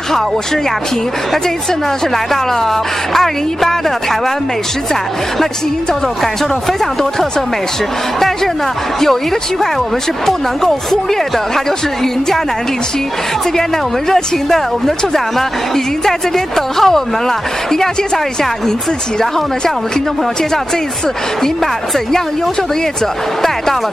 好，我是雅萍。那这一次呢是来到了二零一八的台湾美食展，那行行走走，感受了非常多特色美食。但是呢，有一个区块我们是不能够忽略的，它就是云嘉南地区。这边呢，我们热情的我们的处长呢已经在这边等候我们了。一定要介绍一下您自己，然后呢向我们听众朋友介绍这一次您把怎样优秀的业者带到了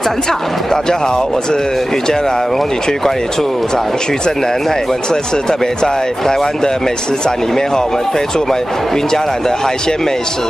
展场。大家好，我是云嘉南风景区管理处长徐正能。嘿，我们这次特别在在台湾的美食展里面哈，我们推出我们云嘉南的海鲜美食。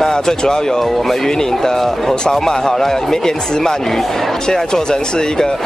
那最主要有我们云林的红烧鳗哈，那个腌制鳗鱼，现在做成是一个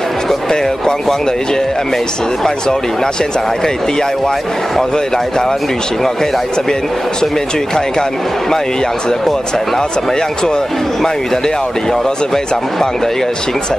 配合观光的一些美食伴手礼。那现场还可以 DIY，哦，可以来台湾旅行哦，可以来这边顺便去看一看鳗鱼养殖的过程，然后怎么样做鳗鱼的料理哦，都是非常棒的一个行程。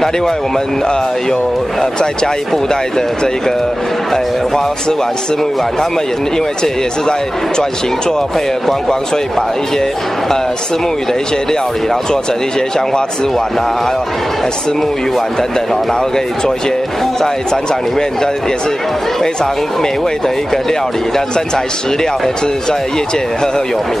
那另外我们呃有呃再加一布袋的这一个呃花丝丸、丝木鱼丸，他们也因为这也是在转型做配合观光，所以把一些呃丝木鱼的一些料理，然后做成一些像花枝丸啊，还有呃丝木鱼丸等等哦，然后可以做一些在展场里面，这也是非常美味的一个料理，那真材实料，也是在业界赫赫有名。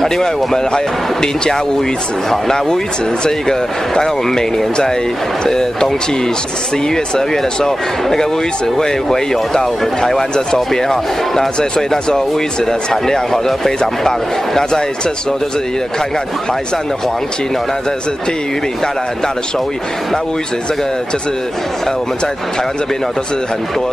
那另外我们还有林家乌鱼子哈，那乌鱼子这一个大概我们每年在呃冬季十一月、十二月的时候，那个乌鱼子会回游到我们台湾这周边哈，那这所以那时候乌鱼子的产量哈都非常棒。那在这时候就是一个看看海上的黄金哦，那这是替渔民带来很大的收益。那乌鱼子这个就是呃我们在台湾这边呢都是很多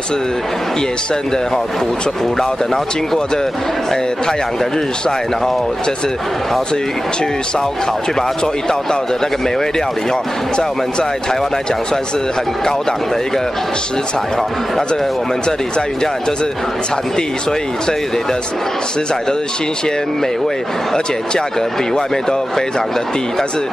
是野生的哈捕捉捕捞的，然后经过这呃太阳的日晒，然后就是然后去去烧烤，去把它做一道道的那个美味料理哈，在我们在台湾来讲算是很高档的一个食材哈。那这个我们这里在云嘉南就是产地，所以这里的食材都是新鲜美味，而且价格比外面都非常的低，但是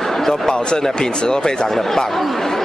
都保证的品质都非常的棒。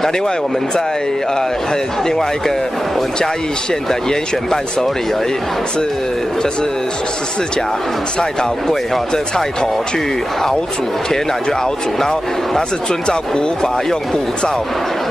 那另外我们在呃还有另外一个我们嘉义县的严选伴手礼而已，是就是十四甲菜头粿哈，这菜头去熬煮，天然去熬煮，然后它是遵照古法用古灶，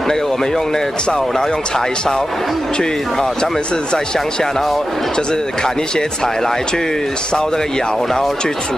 那个我们用那个灶，然后用柴烧去啊，专门是在乡下，然后就是砍一些柴来去烧这个窑，然后去煮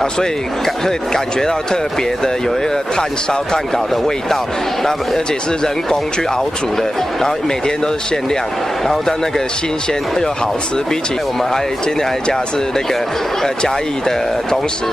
啊，所以感会感觉到特别的有一个炭烧炭烤的味道，那而且是人工去熬煮的，然后每天都是限量，然后但那个新鲜又好吃，比起我们还今天还加是那个呃嘉义的东石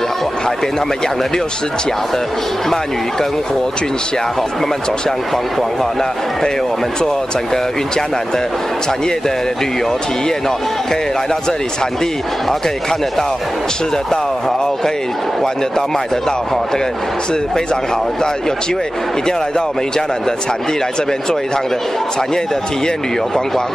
海边，他们养了六十甲的鳗鱼跟活菌虾哈，慢慢走向观光哈，那配合我们做整个云嘉南的产业的旅游体验哦，可以来到这里产地，然后可以看得到、吃得到，然后可以玩得到、买得到哈，这个是非常好。那有机会一定要来到我们云嘉南的产地来这边做一趟的产业的体验旅游观光。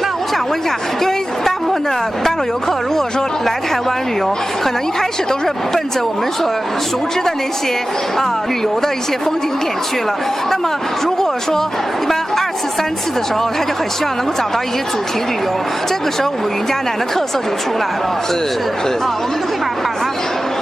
那我想问一下，因为大分的大陆游客如果说来台湾旅游，可能一开始都是奔着我们所熟知的那些啊、旅游的一些风景点去了。那么如果说一般二次、三次的时候，他就很希望能够找到一些主题旅游，这个时候我们云嘉南的特色就出来了。是是啊，我们都可以把把它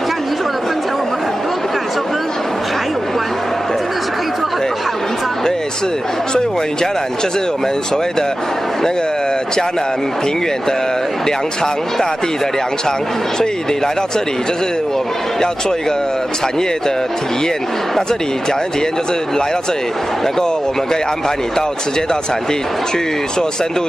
像您说的分成我们很多感受跟海有关，真的是可以做很多海文章。对，是，所以我们嘉南就是我们所谓的那个嘉南平原的粮仓，大地的粮仓。所以你来到这里，就是我要做一个产业的体验。那这里产业体验就是来到这里，能够我们可以安排你到直接到产地去做深度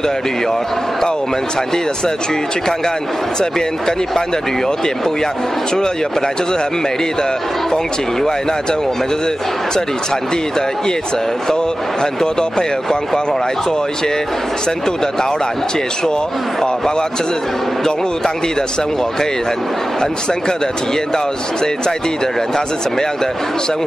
的旅游，到我们产地的社区去看看这边跟一般的旅游点不一样。除了有本来就是很美丽的风景以外，那这我们就是这里产地的业者都很多都配合观光哦来做一些深度的导览解说哦，包括就是融入当地的生活，可以很很深刻的体验到这在地的人他是怎么样的生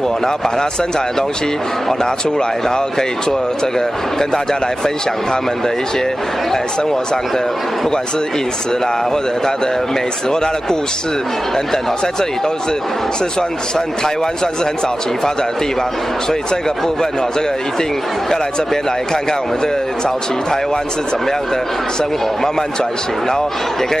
活，然后把他生产的东西哦拿出来，然后可以做这个跟大家来分享他们的一些呃生活上的，不管是饮食啦，或者他的美食或他的故事等等哦，在这里都是是算算台湾算是很早期发展的地方，所以这个部分哦，这个一定要来这边来看看我们这个早期台湾是怎么样的生活，慢慢转型，然后也可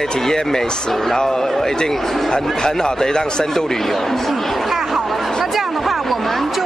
以体验美食，然后一定很很好的一趟深度旅游。嗯，太好了。那这样的话，我们就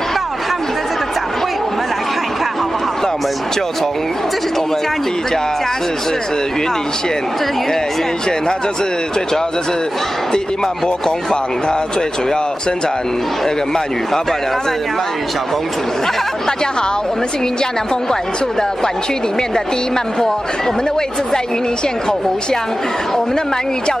到他们的这个展会，我们来看一看，好不好？那我们就从这是第一家，第一家是是是云林县，这是云林县，它就是最主要就是第一曼坡工坊，它最主要生产那个鳗鱼，老板娘是鳗鱼小公主。大家好，我们是云嘉南风管处的管区里面的第一曼坡，我们的位置在云林县口湖乡，我们的鳗鱼叫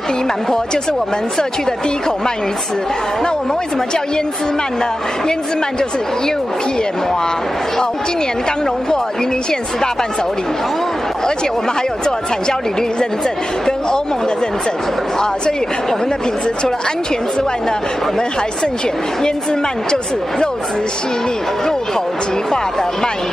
第一曼坡，就是我们社区的第一口鳗鱼池。那我们为什么叫胭脂鳗呢？胭脂鳗就是 U P M 啊，哦，今年刚荣获云林县十大伴手礼。哦，而且我们还有做产销履历认证跟欧盟的认证。啊，所以我们的品质除了安全之外呢，我们还慎选胭脂鳗，就是肉质细腻、入口即化的鳗鱼。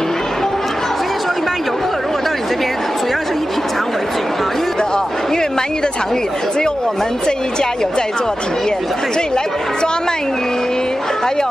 所以说，一般游客如果到你这边，主要是以品尝为主啊，因为。的哦，因为鳗鱼的场域只有我们这一家有在做体验，所以来抓鳗鱼，还有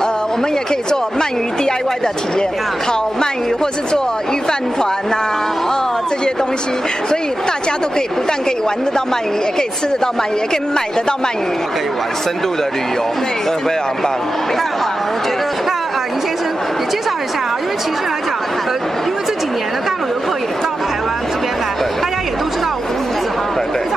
呃，我们也可以做鳗鱼 DIY 的体验，烤鳗鱼或是做鱼饭团呐，哦。这些东西，所以大家都可以不但可以玩得到鳗鱼，也可以吃得到鳗鱼，也可以买得到鳗鱼，可以玩深度的旅游，真的非常棒，太好了，我觉得那啊，林先生也介绍一下啊，因为其实来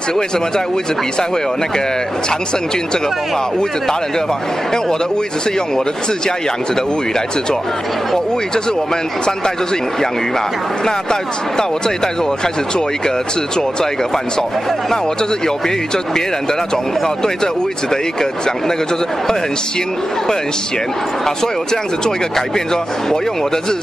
子为什么在乌鱼子比赛会有那个常胜军这个封号？乌鱼子达人这个封，因为我的乌鱼子是用我的自家养殖的乌鱼来制作。我乌鱼就是我们三代就是养鱼嘛，那到到我这一代时候，我开始做一个制作，再一个贩售。那我就是有别于就别人的那种哦，对这乌鱼子的一个讲那个就是会很腥，会很咸啊，所以我这样子做一个改变，说我用我的日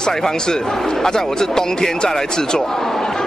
晒方式，啊，在我是冬天再来制作，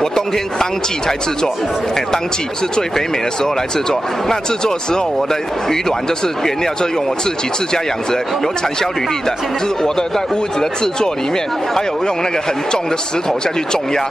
我冬天当季才制作，哎，当季是最肥美的时候来制作。那制作的时候，我的鱼卵就是原料，就是用我自己自家养殖，有产销履历的。就是我的在屋子的制作里面，还有用那个很重的石头下去重压，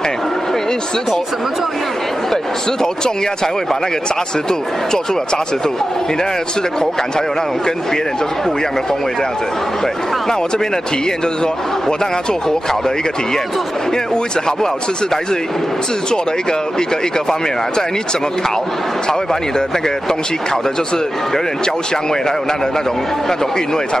哎，因为石头什么作用？对，石头重压才会把那个扎实度做出了扎实度，你的那个吃的口感才有那种跟别人就是不一样的风味这样子。对，那我这边的体验就是说我让他做火烤的一个体验，因为乌鱼子好不好吃是来自于制作的一个一个一个方面啊，在你怎么烤才会把你的那个东西烤的就是有点焦香味，还有那个那种那种韵味才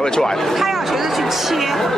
会出来。他要学着去切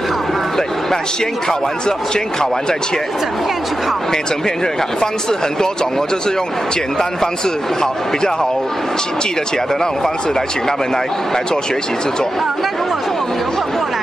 烤吗？对，那先烤完之后，先烤完再切，整片去烤。哎，整片去烤，方式很多种哦，就是用简单方式好比较好记记得起来的那种方式来请他们来来做学习制作。啊，那如果是我们游客过来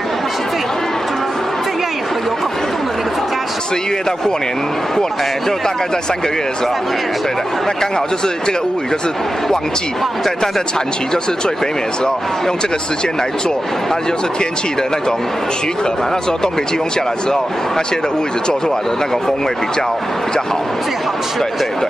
十一月到过年过，哎，就大概在三个月的时候，哎，对的，那刚好就是这个乌鱼就是旺季，在它的产期就是最肥美的时候，用这个时间来做，那就是天气的那种许可嘛。那时候东北季风下来之后，那些的乌鱼子做出来的那种风味比较比较好，最好吃。对对对，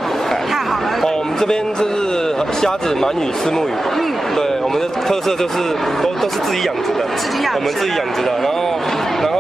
太好了。哦，我们这边就是虾子、鳗鱼、丝木鱼。嗯，对，我们的特色就是都都是自己养殖的，自己养，我们自己养殖的。然后，然后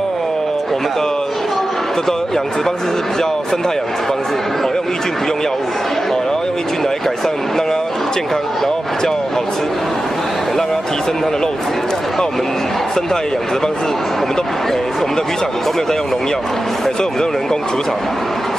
我们的这个养殖方式是比较生态养殖方式，哦，用抑菌不用药物，哦，然后用抑菌来改善，让它健康，然后比较好吃。让它提升它的肉质。那我们生态养殖方式，我们都诶，我们的渔场都没有在用农药，诶，所以我们用人工除草，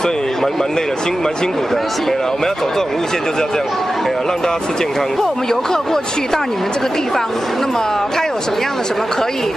所以蛮蛮累的，辛蛮辛苦的。对了，我们要走这种路线就是要这样，哎呀，让大家吃健康。如果我们游客过去到你们这个地方，那么他有什么样的什么可以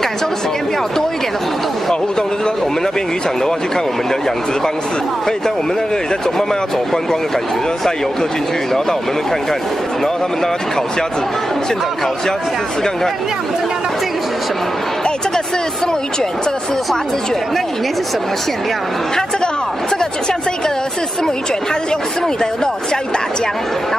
感受的时间比较多一点的互动？哦，互动就是说我们那边渔场的话，去看我们的养殖方式，可以在我们那个也在走，慢慢要走观光的感觉，就是带游客进去，然后到我们那边看看，然后他们让他去烤虾子。现场烤虾子试试看看。亮不亮到这个是什么？哎，这个是丝木鱼卷，这个是花枝卷。那里面是什么馅料呢？它这个哈，这个就像这个是丝木鱼卷，它是用丝木鱼的肉下去打浆，然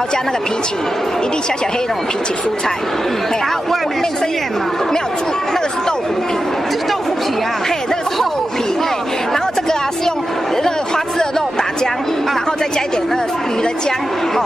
后加那个皮起，一粒小小黑那种皮起蔬菜。嗯，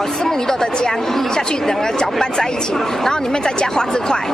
哦，丝木鱼肉的浆下去，两个搅拌在一起，然后里面再加花枝块，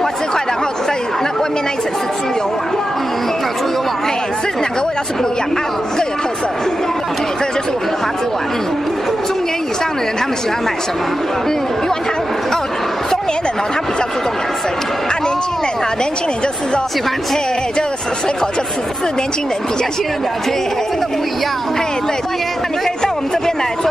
花枝块，然后在那外面那一层是猪油网。嗯，那猪油网。哎，是两个味道是不一样啊，各有特色。哎，这个就是我们的花枝丸。嗯，中年以上的人他们喜欢买什么？嗯，鱼丸汤。哦，中年年人哦，他比较注重养生啊，年轻人啊，年轻人就是说喜欢吃嘿嘿，就是随口就吃，是年轻人比较 年轻人的嘿嘿真的不一样。嘿，对，那你可以到我们这边来做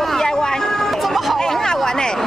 DIY。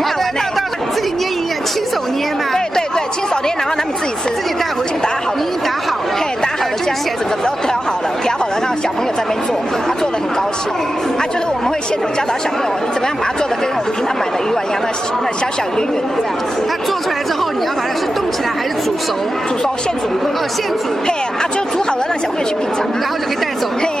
到自己捏一捏，亲手捏吗？对对对，亲手捏，然后他们自己吃，自己带回去打好已经打好了嘿，打好了，现整个都调好了，调好了，让小朋友在那边做，他做的很高兴。啊，就是我们会现场教导小朋友，你怎么样把它做的跟我们平常买的鱼丸一样，那那小小圆圆的这样。它做出来之后，你要把它是冻起来还是煮熟？煮熟现煮，哦，现煮，嘿啊，就煮好了，让小朋友去品尝啊。然后就可以带走。嘿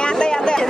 呀，对呀，对呀，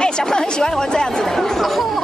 哎，小朋友很喜欢玩这样子的。哦，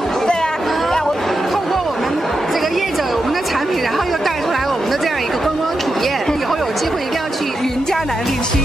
然后又带出来我们的这样一个观光体验，以后有机会一定要去云嘉南地区。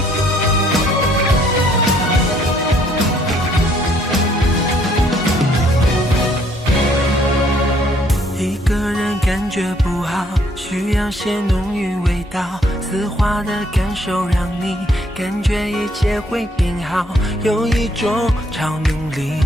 一个人感觉不好，需要些浓郁味道，丝滑的感受让你感觉一切会变好。有一种超能力，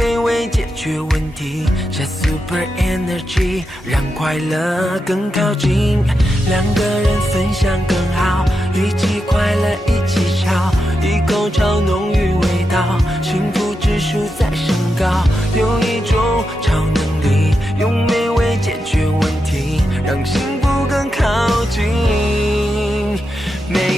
美味解决问题，加 super energy 让快乐更靠近。两个人分享更好，一起快乐一起笑，一口超浓郁味道，幸福指数在升高。有一种超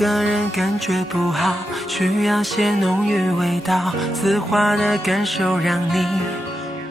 个人感觉不好，需要些浓郁味道，丝滑的感受让你，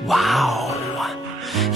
哇哦！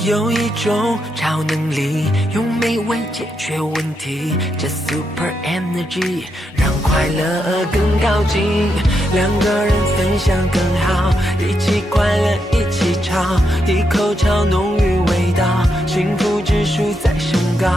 有一种超能力，用美味解决问题，这 super energy 让快乐更靠近，两个人分享更好，一起快乐一起吵，一口超浓郁味道，幸福指数在升高。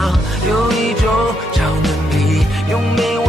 有一种超能力，用美味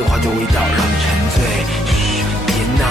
丝滑的味道让你沉醉。嘘，别闹，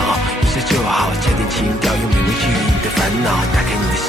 一下就好，加点情调，用美味治愈你的烦恼，打开你的心，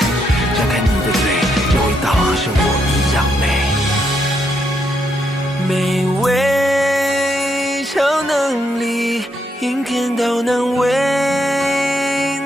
张开你的嘴，这味道和生活一样美。美味超能力，阴天都能为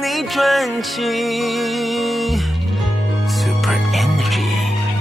你转晴。Super Energy，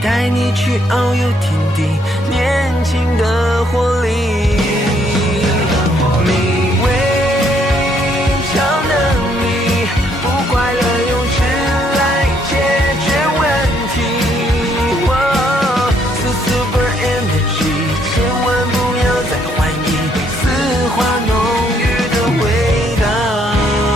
带你去遨游天地，年轻的活力。